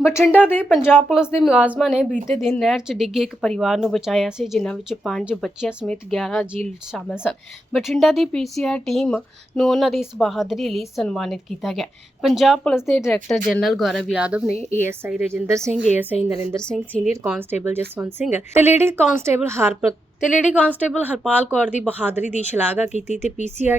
ਬਠਿੰਡਾ ਦੇ ਪੰਜਾਬ ਪੁਲਿਸ ਦੇ ਮੁਲਾਜ਼ਮਾਂ ਨੇ ਬੀਤੇ ਦਿਨ ਨਹਿਰ 'ਚ ਡਿੱਗੇ ਇੱਕ ਪਰਿਵਾਰ ਨੂੰ ਬਚਾਇਆ ਸੀ, ਜਿਨ੍ਹਾਂ ਵਿੱਚ ਪੰਜ ਬੱਚਿਆਂ ਸਮੇਤ 11 ਜੀਲ ਸ਼ਾਮਲ ਸਨ। ਬਠਿੰਡਾ ਦੀ ਪੀਸੀਆਰ ਟੀਮ ਨੂੰ ਉਹਨਾਂ ਦੀ ਇਸ ਬਹਾਦਰੀ ਲਈ ਸਨਮਾਨਿਤ ਕੀਤਾ ਗਿਆ। ਪੰਜਾਬ ਪੁਲਿਸ ਦੇ ਡਾਇਰੈਕਟਰ ਜਨਰਲ ਗੌਰਵ ਯਾਦਵ ਨੇ ASI Rajinder Singh ASI Narinder Singh, senior constable Jaswant Singh ਤੇ ਲੇਡੀ ਕਾਂਸਟੇਬਲ ਹਰਪ੍ਰੀਤ ਤੇ ਲੇਡੀ ਕਾਂਸਟੇਬਲ ਹਰਪਾਲ ਕੌਰ ਦੀ ਬਹਾਦਰੀ ਦੀ ਸ਼ਲਾਘਾ ਕੀਤੀ ਤੇ ਪੀਸੀਆਰ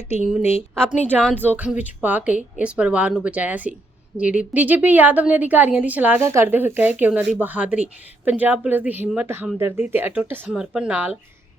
ਟੀਮ ਨੇ ਆਪਣੀ ਜਾਨ ਜ਼ੋਖਮ ਵਿੱਚ ਪਾ ਕੇ ਇਸ ਪਰਿਵਾਰ ਨੂੰ ਬਚਾਇਆ ਸੀ। ਜਿਹੜੀ ਡੀਜੀਪੀ ਯਾਦਵ ਨੇ ਅਧਿਕਾਰੀਆਂ ਦੀ ਸ਼ਲਾਘਾ ਕਰਦੇ ਹੋਏ ਕਹੇ ਕਿ ਉਹਨਾਂ ਦੀ ਬਹਾਦਰੀ, ਪੰਜਾਬ ਪੁਲਿਸ ਦੀ ਹਿੰਮਤ, ਹਮਦਰਦੀ ਤੇ ਅਟੁੱਟ ਸਮਰਪਣ ਨਾਲ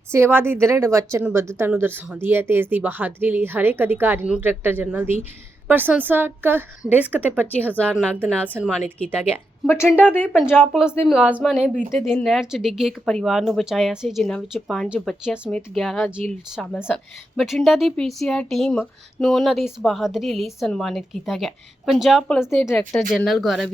ਸੇਵਾ ਦੀ ਦ੍ਰਿੜ ਵਚਨਬੱਧਤਾ ਨੂੰ ਦਰਸਾਉਂਦੀ ਹੈ ਤੇ ਇਸ ਦੀ ਬਹਾਦਰੀ ਲਈ ਹਰ ਇੱਕ ਅਧਿਕਾਰੀ ਨੂੰ ਡਾਇਰੈਕਟਰ ਜਨਰਲ ਦੀ ਪ੍ਰਸ਼ੰਸਕ ਡਿਸਕ ਤੇ 25000 ਨਗਦ ਨਾਲ ਸਨਮਾਨਿਤ ਕੀਤਾ ਗਿਆ। ਬਠਿੰਡਾ ਦੇ ਪੰਜਾਬ ਪੁਲਿਸ ਦੇ ਮੁਲਾਜ਼ਮਾਂ ਨੇ ਬੀਤੇ ਦਿਨ ਨਹਿਰ 'ਚ ਡਿੱਗੇ ਇੱਕ ਪਰਿਵਾਰ ਨੂੰ ਬਚਾਇਆ ਸੀ, ਜਿਨ੍ਹਾਂ ਵਿੱਚ ਪੰਜ ਬੱਚਿਆਂ ਸਮੇਤ 11 ਜੀਲ ਸ਼ਾਮਲ ਸਨ। ਬਠਿੰਡਾ ਦੀ ਪੀਸੀਆਰ ਟੀਮ ਨੂੰ ਉਹਨਾਂ ਦੀ ਇਸ ਬਹਾਦਰੀ ਲਈ ਸਨਮਾਨਿਤ ਕੀਤਾ ਗਿਆ। ਪੰਜਾਬ ਪੁਲਿਸ ਦੇ ਡਾਇਰੈਕਟਰ ਜਨਰਲ ਗੌਰਵ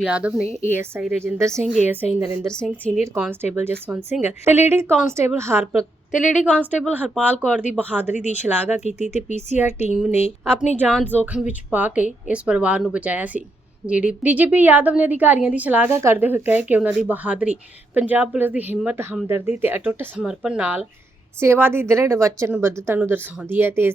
ਯਾਦਵ ਨੇ ASI Rajinder Singh ASI Narinder Singh, senior constable Jaswant Singh ਤੇ ਲੇਡੀ ਕਾਂਸਟੇਬਲ ਹਰਪ੍ਰੀਤ ਤੇ ਲੇਡੀ ਕਾਂਸਟੇਬਲ ਹਰਪਾਲ ਕੌਰ ਦੀ ਬਹਾਦਰੀ ਦੀ ਸ਼ਲਾਘਾ ਕੀਤੀ ਤੇ ਪੀਸੀਆਰ ਟੀਮ ਨੇ ਆਪਣੀ ਜਾਨ ਜ਼ੋਖਮ ਵਿੱਚ ਪਾ ਕੇ ਇਸ ਪਰਿਵਾਰ ਨੂੰ ਬਚਾਇਆ ਸੀ। ਜਿਹੜੀ ਡੀਜੀਪੀ ਯਾਦਵ ਨੇ ਅਧਿਕਾਰੀਆਂ ਦੀ ਸ਼ਲਾਘਾ ਕਰਦੇ ਹੋਏ ਕਹੇ ਕਿ ਉਹਨਾਂ ਦੀ ਬਹਾਦਰੀ, ਪੰਜਾਬ ਪੁਲਿਸ ਦੀ ਹਿੰਮਤ, ਹਮਦਰਦੀ ਤੇ ਅਟੁੱਟ ਸਮਰਪਣ ਨਾਲ ਸੇਵਾ ਦੀ ਦ੍ਰਿੜ ਵਚਨਬੱਧਤਾ ਨੂੰ ਦਰਸਾਉਂਦੀ ਹੈ ਤੇ ਇਸ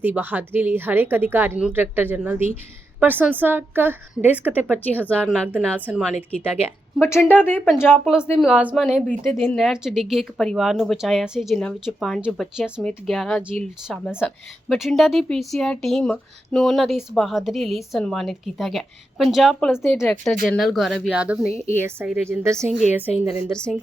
ਦੀ ਬਹਾਦਰੀ ਲਈ ਹਰੇਕ ਅਧਿਕਾਰੀ ਨੂੰ ਡਾਇਰੈਕਟਰ ਜਨਰਲ ਦੀ ਪ੍ਰਸ਼ੰਸਕ ਡਿਸਕ ਤੇ 25000 ਨਗਦ ਨਾਲ ਸਨਮਾਨਿਤ ਕੀਤਾ ਗਿਆ। ਬਠਿੰਡਾ ਦੇ ਪੰਜਾਬ ਪੁਲਿਸ ਦੇ ਮੁਲਾਜ਼ਮਾਂ ਨੇ ਬੀਤੇ ਦਿਨ ਨਹਿਰ 'ਚ ਡਿੱਗੇ ਇੱਕ ਪਰਿਵਾਰ ਨੂੰ ਬਚਾਇਆ ਸੀ, ਜਿਨ੍ਹਾਂ ਵਿੱਚ ਪੰਜ ਬੱਚਿਆਂ ਸਮੇਤ 11 ਜੀਲ ਸ਼ਾਮਲ ਸਨ। ਬਠਿੰਡਾ ਦੀ ਪੀਸੀਆਰ ਟੀਮ ਨੂੰ ਉਹਨਾਂ ਦੀ ਇਸ ਬਹਾਦਰੀ ਲਈ ਸਨਮਾਨਿਤ ਕੀਤਾ ਗਿਆ। ਪੰਜਾਬ ਪੁਲਿਸ ਦੇ ਡਾਇਰੈਕਟਰ ਜਨਰਲ ਗੌਰਵ ਯਾਦਵ ਨੇ ASI Rajinder Singh ASI Narinder Singh,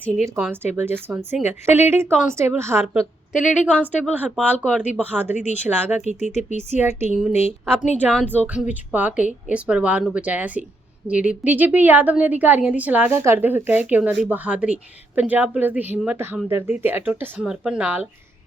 senior constable Jaswant Singh ਤੇ ਲੇਡੀ ਕਾਂਸਟੇਬਲ ਹਰਪ੍ਰੀਤ ਤੇ ਲੇਡੀ ਕਾਂਸਟੇਬਲ ਹਰਪਾਲ ਕੌਰ ਦੀ ਬਹਾਦਰੀ ਦੀ ਸ਼ਲਾਘਾ ਕੀਤੀ ਤੇ ਪੀਸੀਆਰ ਟੀਮ ਨੇ ਆਪਣੀ ਜਾਨ ਜ਼ੋਖਮ ਵਿੱਚ ਪਾ ਕੇ ਇਸ ਪਰਿਵਾਰ ਨੂੰ ਬਚਾਇਆ ਸੀ। ਜਿਹੜੀ ਡੀਜੀਪੀ ਯਾਦਵ ਨੇ ਅਧਿਕਾਰੀਆਂ ਦੀ ਸ਼ਲਾਘਾ ਕਰਦੇ ਹੋਏ ਕਹੇ ਕਿ ਉਹਨਾਂ ਦੀ ਬਹਾਦਰੀ ਪੰਜਾਬ ਪੁਲਿਸ ਦੀ ਹਿੰਮਤ, ਹਮਦਰਦੀ ਤੇ ਅਟੁੱਟ ਸਮਰਪਣ ਨਾਲ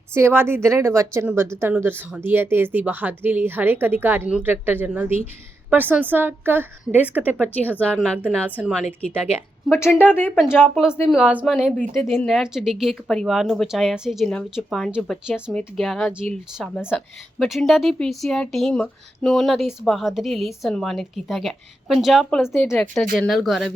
ਸੇਵਾ ਦੀ ਦ੍ਰਿੜ ਵਚਨਬੱਧਤਾ ਨੂੰ ਦਰਸਾਉਂਦੀ ਹੈ ਤੇ ਇਸ ਦੀ ਬਹਾਦਰੀ ਲਈ ਹਰੇਕ ਅਧਿਕਾਰੀ ਨੂੰ ਡਾਇਰੈਕਟਰ ਜਨਰਲ ਦੀ ਪ੍ਰਸ਼ੰਸਕ ਡਿਸਕ ਤੇ 25000 ਨਗਦ ਨਾਲ ਸਨਮਾਨਿਤ ਕੀਤਾ ਗਿਆ। ਬਠਿੰਡਾ ਦੇ ਪੰਜਾਬ ਪੁਲਿਸ ਦੇ ਮੁਲਾਜ਼ਮਾਂ ਨੇ ਬੀਤੇ ਦਿਨ ਨਹਿਰ 'ਚ ਡਿੱਗੇ ਇੱਕ ਪਰਿਵਾਰ ਨੂੰ ਬਚਾਇਆ ਸੀ, ਜਿਨ੍ਹਾਂ ਵਿੱਚ ਪੰਜ ਬੱਚਿਆਂ ਸਮੇਤ 11 ਜੀਲ ਸ਼ਾਮਲ ਸਨ। ਬਠਿੰਡਾ ਦੀ ਪੀਸੀਆਰ ਟੀਮ ਨੂੰ ਉਹਨਾਂ ਦੀ ਇਸ ਬਹਾਦਰੀ ਲਈ ਸਨਮਾਨਿਤ ਕੀਤਾ ਗਿਆ। ਪੰਜਾਬ ਪੁਲਿਸ ਦੇ ਡਾਇਰੈਕਟਰ ਜਨਰਲ ਗੌਰਵ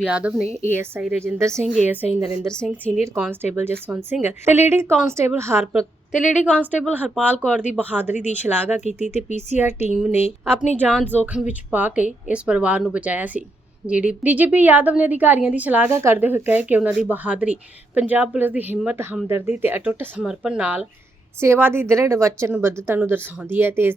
ਯਾਦਵ ਨੇ ASI Rajinder Singh, ASI Narinder Singh, senior constable Jaswant Singh ਤੇ ਲੇਡੀ ਕਾਂਸਟੇਬਲ ਹਰਪ੍ਰੀਤ ਤੇ ਲੇਡੀ ਕਾਂਸਟੇਬਲ ਹਰਪਾਲ ਕੌਰ ਦੀ ਬਹਾਦਰੀ ਦੀ ਸ਼ਲਾਘਾ ਕੀਤੀ ਤੇ ਪੀਸੀਆਰ ਟੀਮ ਨੇ ਆਪਣੀ ਜਾਨ ਜ਼ੋਖਮ ਵਿੱਚ ਪਾ ਕੇ ਇਸ ਪਰਿਵਾਰ ਨੂੰ ਬਚਾਇਆ ਸੀ। ਜਿਹੜੀ ਡੀਜੀਪੀ ਯਾਦਵ ਨੇ ਅਧਿਕਾਰੀਆਂ ਦੀ ਸ਼ਲਾਘਾ ਕਰਦੇ ਹੋਏ ਕਿਹਾ ਕਿ ਉਹਨਾਂ ਦੀ ਬਹਾਦਰੀ ਪੰਜਾਬ ਪੁਲਿਸ ਦੀ ਹਿੰਮਤ, ਹਮਦਰਦੀ ਤੇ ਅਟੁੱਟ ਸਮਰਪਣ ਨਾਲ ਸੇਵਾ ਦੀ ਦ੍ਰਿੜ ਵਚਨਬੱਧਤਾ ਨੂੰ ਦਰਸਾਉਂਦੀ ਹੈ ਤੇ ਇਸ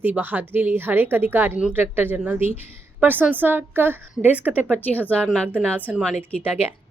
ਦੀ ਬਹਾਦਰੀ ਲਈ ਹਰੇਕ ਅਧਿਕਾਰੀ ਨੂੰ ਡਾਇਰੈਕਟਰ ਜਨਰਲ ਦੀ ਪ੍ਰਸ਼ੰਸਕ ਡਿਸਕ ਤੇ 25000 ਨਗਦ ਨਾਲ ਸਨਮਾਨਿਤ ਕੀਤਾ ਗਿਆ।